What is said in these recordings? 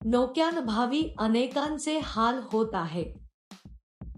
नोक्यांभावी अनेकांचे हाल होत आहे.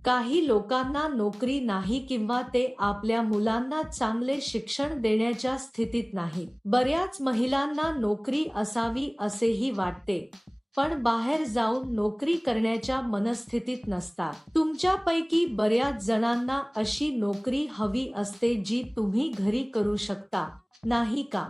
काही लोकांना नोकरी नाही किंवा ते आपल्या मुलांना चांगले शिक्षण देण्याच्या स्थितीत नाही. बऱ्याच महिलांना नोकरी असावी असेही वाटते पण बाहेर जाऊन नोकरी करण्याच्या मनस्थितीत नसतात. तुमच्यापैकी बऱ्याच जणांना अशी नोकरी हवी असते जी तुम्ही घरी करू शकता नाही का?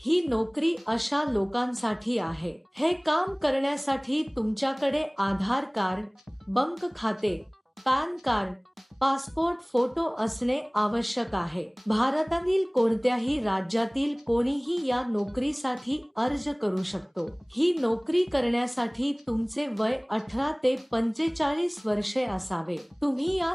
ही नोकरी अशा लोकांसाठी आहे. हे काम करण्यासाठी तुमच्याकडे आधार कार्ड बंक खाते पॅन कार्ड पासपोर्ट फोटो असणे आवश्यक आहे. भारतातील कोणत्याही राज्यातील कोणीही या नोकरीसाठी अर्ज करू शकतो. ही नोकरी करण्यासाठी तुमचे वय अठरा ते पंचेचाळीस वर्षे असावे. तुम्ही या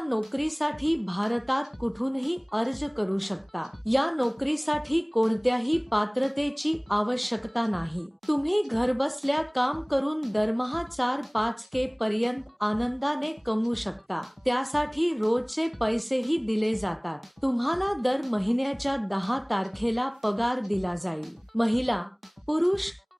नोकरीसाठी भारतात कुठूनही अर्ज करू शकता. या नोकरीसाठी कोणत्याही पात्रतेची आवश्यकता नाही. तुम्ही घरबसल्या काम करून दरमहा चार पाच के पर्यंत आनंदाने कमवू शकता. त्यासाठी रोज रोजचे पैसेही दिले जातात. तुम्हाला दर महिन्याच्या दहा तारखेला पगार दिला जाईल. महिला पुरुष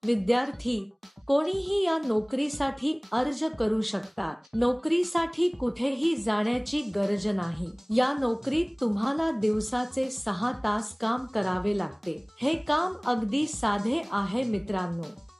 विद्यार्थी कोणीही या नोकरीसाठी अर्ज करू शकतात. नोकरीसाठी कुठेही जाण्याची गरज नाही. या नोकरीत तुम्हाला दिवसाचे सहा तास काम करावे लागते. हे काम अगदी साधे आहे मित्रांनो.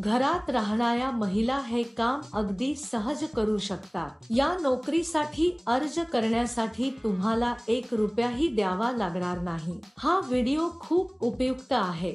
घरात राहणाऱ्या महिला हे काम अगदी सहज करू शकतात. या नोकरीसाठी अर्ज करण्यासाठी तुम्हाला एक रुपयाही द्यावा लागणार नाही. हा व्हिडिओ खूप उपयुक्त आहे.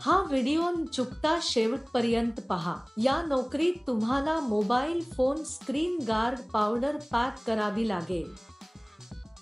हा व्हिडिओ चुकता शेवटपर्यंत पहा. या नोकरीत तुम्हाला mobile phone screen guard powder pack करावी लागेल.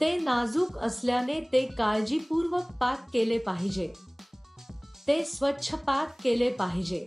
ते नाजूक असल्याने ते काळजीपूर्वक पॅक केले पाहिजे. ते स्वच्छ पॅक केले पाहिजे.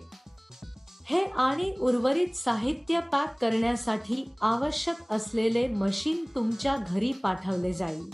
हे आणि उर्वरित साहित्य पॅक करण्यासाठी आवश्यक असलेले मशीन तुमच्या घरी पाठवले जाईल.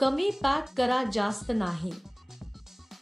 कमी पॅक करा जास्त नाही.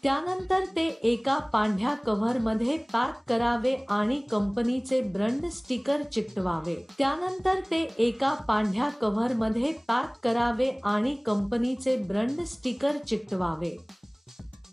त्यानंतर ते एका पांढ्या कव्हरमध्ये पॅक करावे आणि कंपनीचे ब्रंड स्टिकर चिकटवावे. त्यानंतर ते एका पांढ्या कव्हरमध्ये पॅक करावे आणि कंपनीचे ब्रंड स्टिकर चिकटवावे.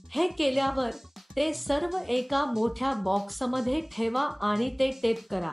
हे केल्यावर ते सर्व एका मोठ्या बॉक्समध्ये ठेवा आणि ते टेप करा.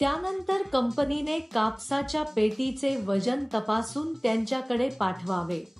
त्यानंतर कंपनीने कापसाच्या पेटीचे वजन तपासून त्यांच्याकडे पाठवावे.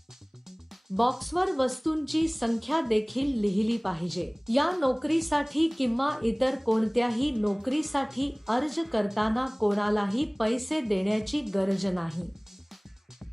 बॉक्सवर वस्तूंची संख्या देखील लिहिली पाहिजे. या नोकरीसाठी किंवा इतर कोणत्याही नोकरीसाठी अर्ज करताना कोणालाही पैसे देण्याची गरज नाही.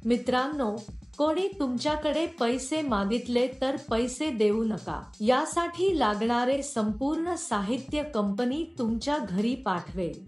मित्रांनो कोणी तुमच्याकडे पैसे मागितले तर पैसे देऊ नका. यासाठी लागणारे संपूर्ण साहित्य कंपनी तुमच्या घरी पाठवेल.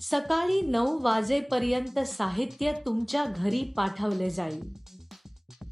सकाळी नऊ वाजेपर्यंत साहित्य तुमच्या घरी पाठवले जाईल.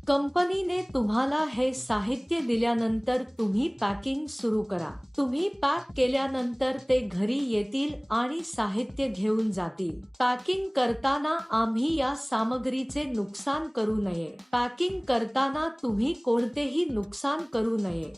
कंपनीने तुम्हाला हे साहित्य दिल्यानंतर तुम्ही पॅकिंग सुरू करा. तुम्ही पॅक केल्यानंतर ते घरी येतील आणि साहित्य घेऊन जातील. पॅकिंग करताना आम्ही या सामग्रीचे नुकसान करू नये. पॅकिंग करताना तुम्ही कोणतेही नुकसान करू नये.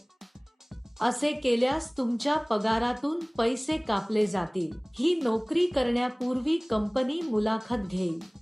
असे केल्यास तुमच्या पगारातून पैसे कापले जातील. ही नोकरी करण्यापूर्वी कंपनी मुलाखत घेईल.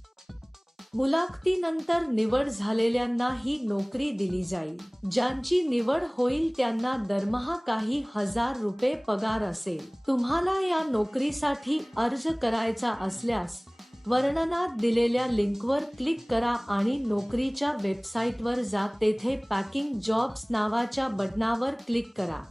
मुलाखतीनंतर निवड झालेल्यांना ही नोकरी दिली जाईल. ज्यांची निवड होईल त्यांना दरमहा काही हजार रुपये पगार असेल. तुम्हाला या नोकरीसाठी अर्ज करायचा असल्यास वर्णनात दिलेल्या लिंकवर क्लिक करा आणि नोकरीच्या वेबसाईटवर जा. तेथे पॅकिंग जॉब्स नावाच्या बटनावर क्लिक करा.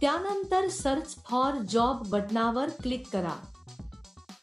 त्यानंतर सर्च फॉर जॉब बटनावर क्लिक करा.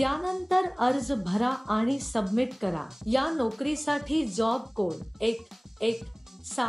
त्यानंतर अर्ज भरा आणि सबमिट करा. या नोकरीसाठी जॉब कोड एक एक सा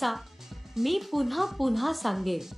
सा मी पुन्हा पुन्हा सांगेन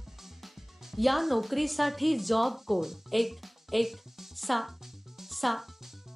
या नोकरीसाठी जॉब कोड एक एक सा सा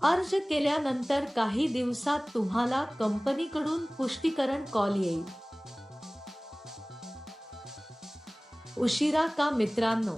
अर्ज केल्यानंतर काही दिवसात तुम्हाला कंपनीकडून पुष्टीकरण कॉल येईल. उशिरा का मित्रांनो?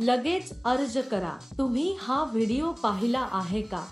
लगेच अर्ज करा. तुम्ही हा व्हिडिओ पाहिला आहे का?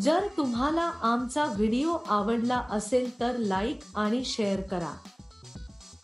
जर तुम्हाला आमचा व्हिडिओ आवडला असेल तर लाईक आणि शेअर करा.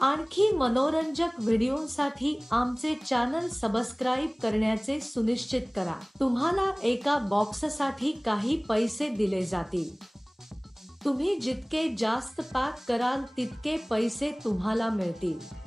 आणखी मनोरंजक व्हिडिओसाठी आमचे चॅनल सबस्क्राईब करण्याचे सुनिश्चित करा. तुम्हाला एका बॉक्ससाठी काही पैसे दिले जातील. तुम्ही जितके जास्त पॅक कराल तितके पैसे तुम्हाला मिळतील.